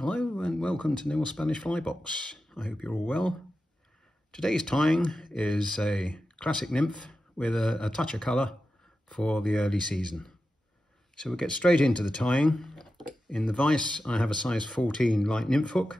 Hello and welcome to Neil Spanish Flybox. I hope you're all well. Today's tying is a classic nymph with a, a touch of colour for the early season. So we'll get straight into the tying. In the vise I have a size 14 light nymph hook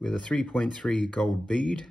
with a 3.3 gold bead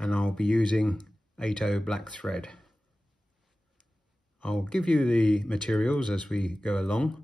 and I'll be using 8.0 black thread. I'll give you the materials as we go along.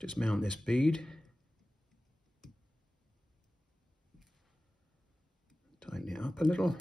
Just mount this bead it up a little.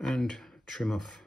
And trim off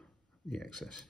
the excess.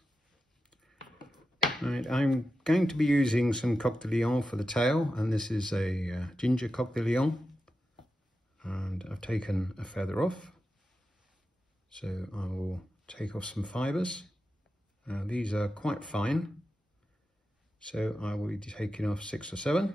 Right, I'm going to be using some Coq de Lion for the tail and this is a uh, ginger Coq de Lion. And I've taken a feather off. So I will take off some fibres. Now these are quite fine. So I will be taking off six or seven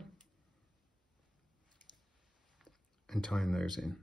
and tying those in.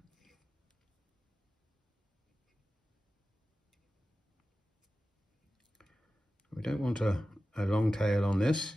We don't want a, a long tail on this.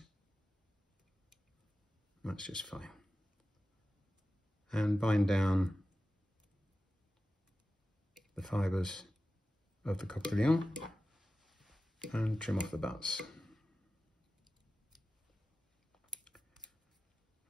That's just fine. And bind down the fibres of the coq de lion and trim off the butts.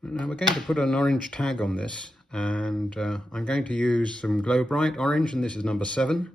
Now we're going to put an orange tag on this and uh, I'm going to use some Glo-Brite orange and this is number seven.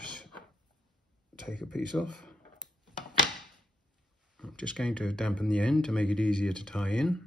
Just take a piece off. I'm just going to dampen the end to make it easier to tie in.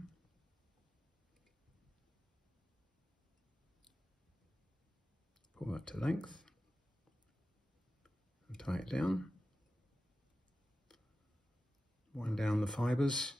Pull that to length and tie it down. Wind down the fibres.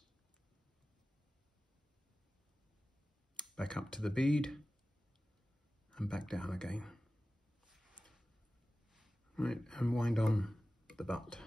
Back up to the bead and back down again. Right, and wind on the butt.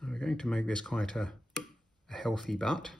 And we're going to make this quite a, a healthy butt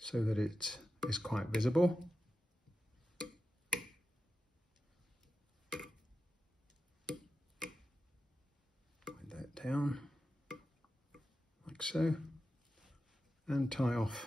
so that it is quite visible. Wind that down so and tie off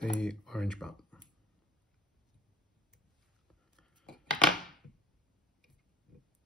the orange butt.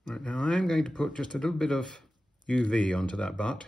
Right, now I am going to put just a little bit of UV onto that butt.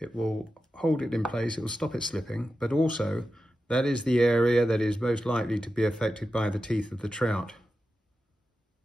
It will hold it in place, it will stop it slipping, but also that is the area that is most likely to be affected by the teeth of the trout.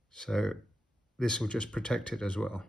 So this will just protect it as well.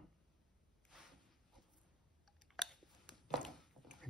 I'll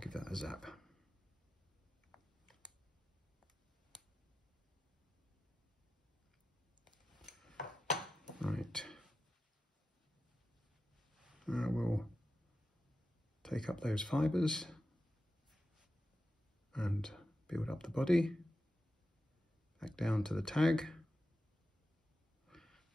give that a zap. Right. Now we'll take up those fibres and build up the body. Back down to the tag.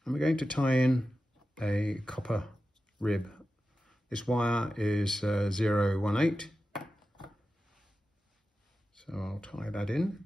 And we're going to tie in a copper rib. This wire is uh, 018. So I'll tie that in.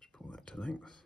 Just pull that to length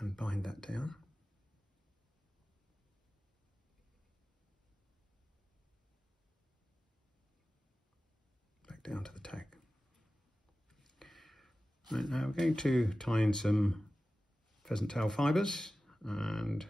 and bind that down. Back down to the tag. Right, now we're going to tie in some pheasant tail fibres and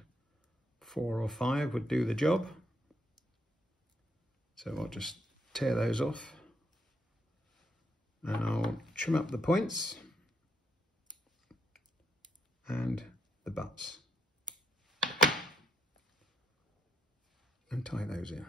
four or five would do the job. So I'll just tear those off and I'll trim up the points and the butts and tie those in.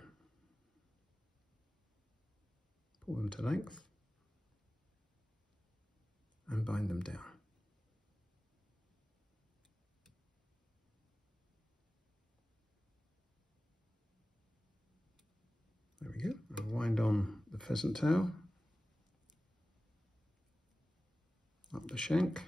Pull them to length and bind them down. There we go. I'll wind on the pheasant tail, up the shank,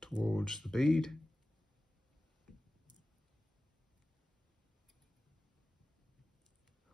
towards the bead,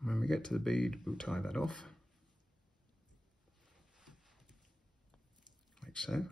When we get to the bead, we'll tie that off. Like so.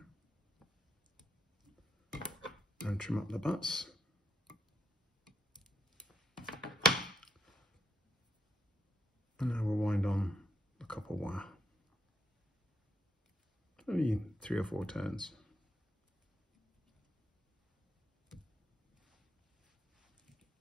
And trim up the butts. And now we'll wind on the copper wire. Only three or four turns.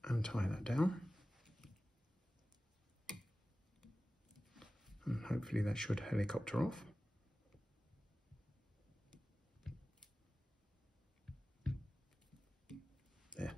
And tie that down. And hopefully that should helicopter off. There.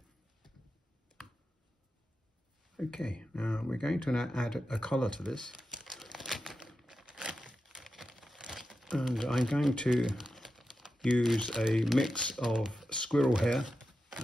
Okay, now we're going to now add a collar to this. And I'm going to use a mix of squirrel hair,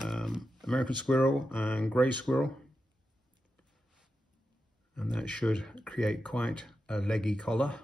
um, American squirrel and grey squirrel. And that should create quite a leggy collar.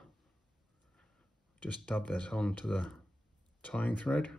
Just dub that onto the tying thread.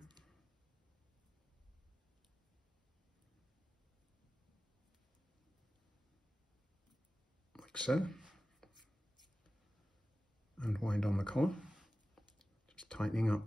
Like so. And wind on the collar. Just tightening up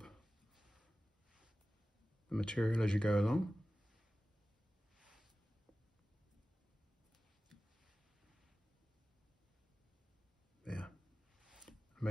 the material as you go along.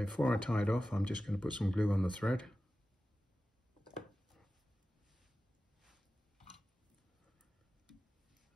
before I tie it off, I'm just going to put some glue on the thread.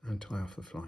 And tie off the fly.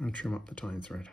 And trim up the tying thread.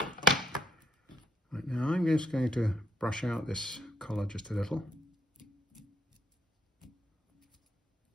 Right, now I'm just going to brush out this collar just a little.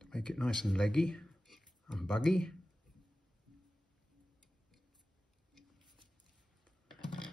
To make it nice and leggy and buggy.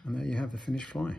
And there you have the finished fly.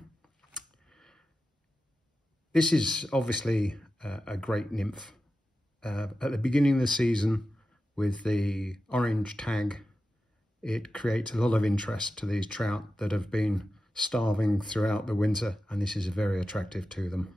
This is obviously uh, a great nymph. Uh, at the beginning of the season, with the orange tag, it creates a lot of interest to these trout that have been starving throughout the winter, and this is very attractive to them.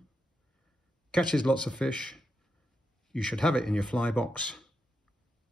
Catches lots of fish. You should have it in your fly box.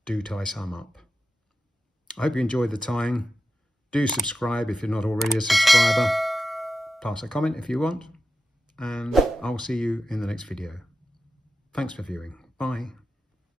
Do tie some up. I hope you enjoyed the tying. Do subscribe if you're not already a subscriber. Pass a comment if you want. And I'll see you in the next video. Thanks for viewing. Bye.